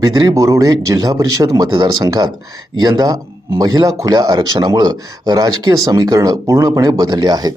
बिद्री बोरोडे जिल्हा परिषद मतदारसंघात यंदा महिला खुल्या आरक्षणामुळं राजकीय समीकरणं पूर्णपणे बदलली आहेत.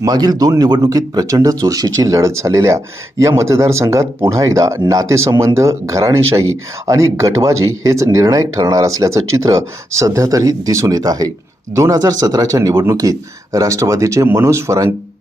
मागील दोन निवडणुकीत प्रचंड चुरशीची लढत झालेल्या या मतदारसंघात पुन्हा एकदा नातेसंबंध घराणेशाही आणि गटबाजी हेच निर्णायक ठरणार असल्याचं चित्र सध्या तरी दिसून येत आहे. दोन हजार सतराच्या निवडणुकीत राष्ट्रवादीचे मनोज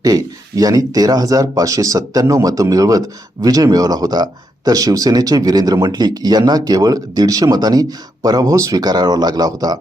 टे यांनी तेरा हजार पाचशे सत्त्याण्णव मतं मिळवत विजय मिळवला होता. तर शिवसेनेचे वीरेंद्र मंडलिक यांना केवळ दीडशे मतांनी पराभव स्वीकारावा लागला होता.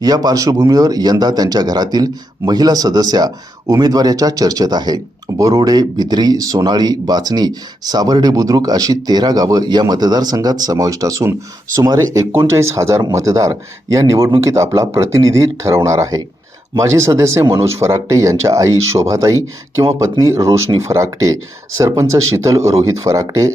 या पार्श्वभूमीवर यंदा त्यांच्या घरातील महिला सदस्या उमेदवाराच्या चर्चेत आहे. बोरोडे बिद्री सोनाळी बाचणी साबर्डे बुद्रुक अशी तेरा गावं या मतदारसंघात समाविष्ट असून सुमारे एकोणचाळीस हजार मतदार या निवडणुकीत आपला प्रतिनिधी ठरवणार आहे. माजी सदस्य मनोज फराकटे यांच्या आई शोभाताई किंवा पत्नी रोशनी फराकटे सरपंच शीतल रोहित फराकटे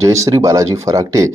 जयश्री बालाजी फराकटे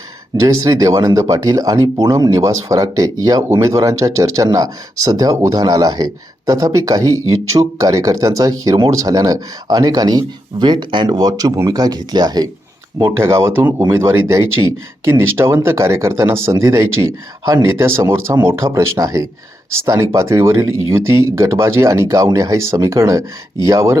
जयश्री देवानंद पाटील आणि पूनम निवास फराकटे या उमेदवारांच्या चर्चांना सध्या उधाण आलं आहे. तथापि काही इच्छुक कार्यकर्त्यांचा हिरमोड झाल्यानं अनेकांनी वेट अँड वॉचची भूमिका घेतली आहे. मोठ्या गावातून उमेदवारी द्यायची की निष्ठावंत कार्यकर्त्यांना संधी द्यायची हा नेत्यासमोरचा मोठा प्रश्न आहे. स्थानिक पातळीवरील युती गटबाजी आणि गावनिहाय समीकरणं यावर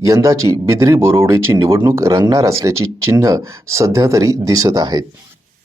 यंदाची बिद्री बोरोडेची निवडणूक रंगणार असल्याची चिन्ह सध्या तरी दिसत आहेत.